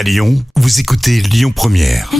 À Lyon, vous écoutez Lyon Première.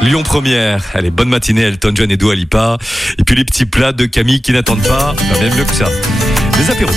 Lyon Première. Allez, bonne matinée Elton John et Dua Lipa. Et puis les petits plats de Camille qui n'attendent pas. Bah, bien mieux que ça. Les apéros.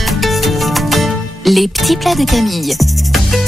Les petits plats de Camille.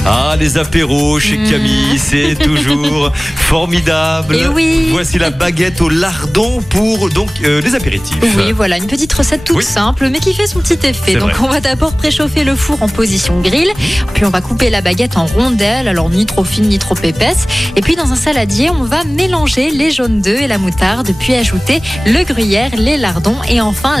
Ah, les apéros chez Mmh. Camille, c'est toujours formidable. Eh oui. Voici la baguette au lardon pour donc euh, les apéritifs. Oui, voilà, une petite recette toute Oui. simple, mais qui fait son petit effet. Donc, vrai. on va d'abord préchauffer le four en position grill, puis on va couper la baguette en rondelles, alors ni trop fine ni trop épaisse. Et puis, dans un saladier, on va mélanger les jaunes d'œufs et la moutarde, puis ajouter le gruyère, les lardons et enfin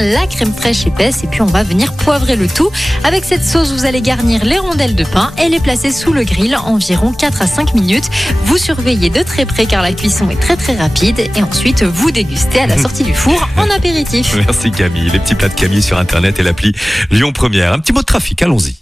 la crème fraîche épaisse. Et puis, on va venir poivrer le tout. Avec cette sauce, vous allez garnir les rondelles de pain et les placer sous le grill environ 4 à 5 minutes. Vous surveillez de très près car la cuisson est très très rapide et ensuite vous dégustez à la sortie du four en apéritif. Merci Camille. Les petits plats de Camille sur Internet et l'appli Lyon Première. Un petit mot de trafic, allons-y.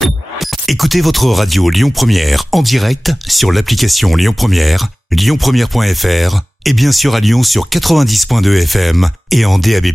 Écoutez votre radio Lyon Première en direct sur l'application Lyon Première, lyonpremière.fr et bien sûr à Lyon sur 90.2 FM et en DAB+.